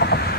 you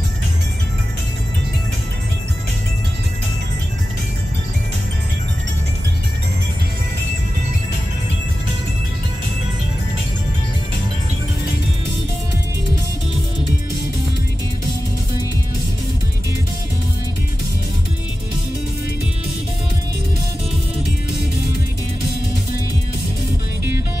you.